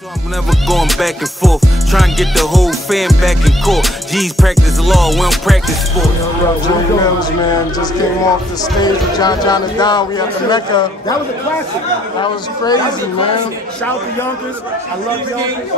So I'm never going back and forth, trying to get the whole fam back in court. G's practice the law, we don't practice sport. Yo, Jae Millz, man, just came off the stage with John John Da Don. We at the Mecca. That was a classic. That was crazy, man. Shout out to Yonkers. I love Yonkers.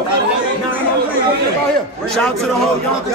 Shout out to the whole Yonkers.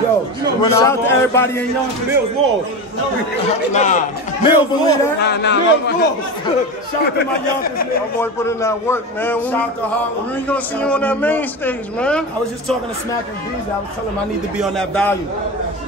Yo, yo, shout out to everybody in Yonkers. Mills Wolf. Nah, Mills, believe that? Nah, nah, Mills nah. Wolf. Shout out to my Yonkers, my man. boy put in that work, man. Shout out to Harlem. we, when we gonna see you on that main stage, man? I was just talking to Smack and Beasley. I was telling him I need to be on that volume.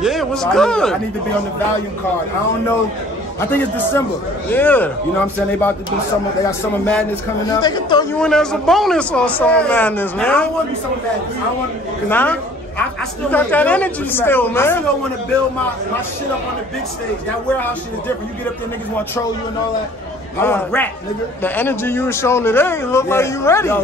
Yeah, what's So I, need to, I need to be on the volume card. I don't know. I think it's December. Yeah. You know what I'm saying? They about to do summer. They got summer madness coming up. They can throw you in as a bonus on Summer Madness, Nah, I don't want to be summer madness. I want. Nah? I, I still You got that build- energy still, I man. still want to build my, my shit up on the big stage. That warehouse shit is different. You get up there, niggas want to troll you and all that. I want to rap, nigga. The energy you was showing today look like you ready. Yo,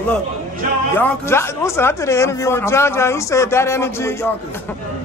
look, Yonkers. John, listen, I did an interview with I'm- John I'm- John. He I'm- said that I'm energy. with Yonkers.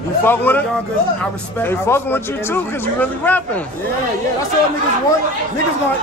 You fucking with it? Yonkers, I respect. They I fucking with you too, cause you really rapping. Yeah, yeah, that's all niggas want. Niggas want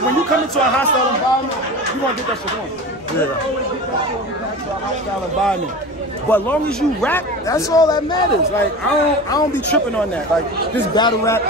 you, when you come into a hostile environment, you gonna get that shit on. Yeah. always get that shit when you a hostile environment. But as long as you rap, that's all that matters. Like I don't, I don't be tripping on that. Like this battle rap,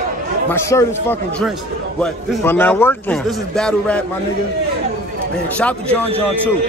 my shirt is fucking drenched, but this is From battle- that working. This, this is battle rap, my nigga. And shout out to John John too.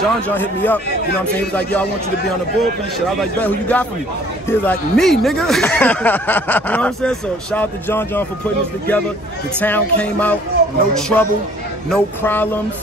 John John hit me up. You know what I'm saying? He was like, yo, I want you to be on the bullpen shit. I was like, bet who you got for me? He was like, me, nigga. you know what I'm saying? So shout out to John John for putting this together. The town came out, no uh-huh. trouble, no problems.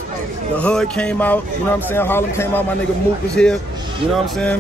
The hood came out, you know what I'm saying? Harlem came out, my nigga Mook is here. You know what I'm saying?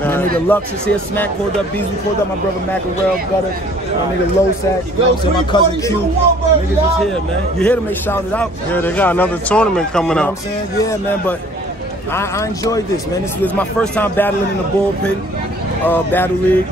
My nigga Lux is here, Smack pulled up, Beasley pulled up, my brother Mackerel, Gutter, my nigga Losac, you know what My cousin Q. Niggas just here, man. You hear them, they shouted out. Yeah, they got another tournament coming You know what I'm up. saying? Yeah, man, but I, I enjoyed this, man. This was my first time battling in the bullpen uh, battle league.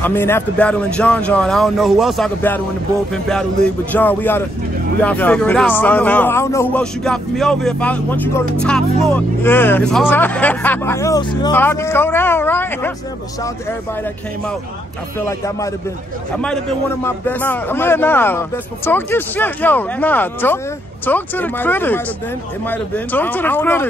I mean, after battling John John, I don't know who else I could battle in the bullpen battle league. But John, we gotta we gotta gotta figure it out. I don't, know who, out. I don't know who else you got for me over here. If I once you go to the top floor, Yeah. it's hard to battle somebody else. You know Hard to go down, You know what I'm right? saying? But shout out to everybody that came out. I feel like that might have been that might have been one of my best. Nah, yeah, nah. best Talk your shit, yo. back, Nah, you know talk- talk to the It might- critics. It might have been. It might have been. Talk to the I. I critics.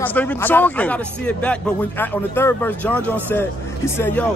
gotta- They've been I gotta- talking. I gotta see it back. But when on the third verse, John John said, he said, "Yo."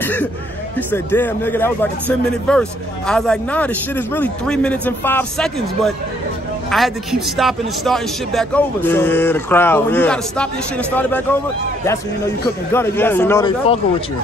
He said, damn, nigga, that was like a 10 minute verse. I was like, nah, this shit is really three minutes and five seconds, but I had to keep stopping and starting shit back over. So, Yeah, the crowd, But when yeah. you gotta stop this shit and start it back over, that's when you know you're cooking gutter. Yeah, got you know they fucking with you.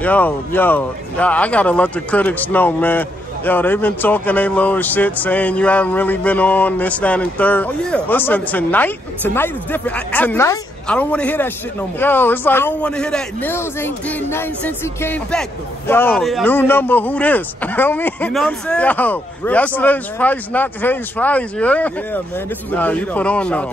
Yo, yo, I gotta let the critics know, man. Yo, they've been talking they little shit, saying you haven't really been on this, that, and third. Oh, yeah, Listen, tonight, Tonight is different. I, Tonight? this, I don't want to hear that shit no more. yo, it's like I don't want to hear that. Nils ain't did nothing since he came back. Here, yo, new did. number, who this? you know mean? You know what I'm saying? Yo, Real yesterday's talk, price, not today's price, heard? Yeah, man, this was a good you put on, though.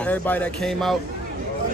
everybody that came out.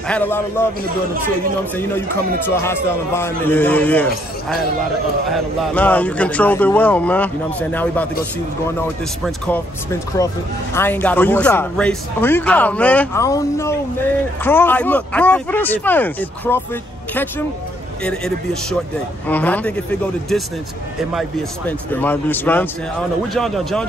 I had a lot of love in the building too. You know what I'm saying? You know, you coming into a hostile environment. Yeah, yeah, yeah. I had a lot of, uh, I had a lot. Of Nah, love you controlled night, it well, man. You know what I'm saying? Now we about to go see what's going on with this Spence Crawford. Spence Crawford. I ain't got a Who horse got? in the race. Who you got, don't man? Know. I don't know, man. Crawford- I, look, I Crawford think or Spence? If Crawford catch him. It, it'll be a short day, but Mm-hmm. I think if it go the distance, it might be a Spence day. might be You know I'm Spence? I don't know. Where John John? John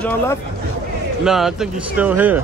John left. Nah, I think he's still here.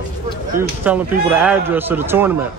He was telling people the address of the tournament.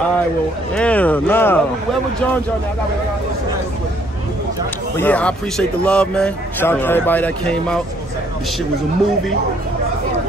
All right, well, Yeah, nah. Where was John John? I got But yeah, I appreciate the love, man. Shout out to everybody that came out. This shit was a movie.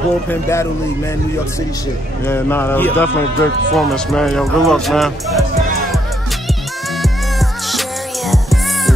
Bullpen Battle League, man. New York City shit. Yeah, nah, that was Yeah. definitely a good performance, man. Yo, good luck, man.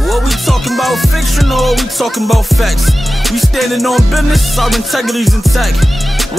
What we talking about fiction or we talking about facts? We standing on business, our integrity's intact.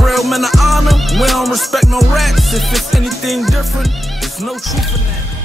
Real men of honor, we don't respect no rats. If it's anything different, no truth in that.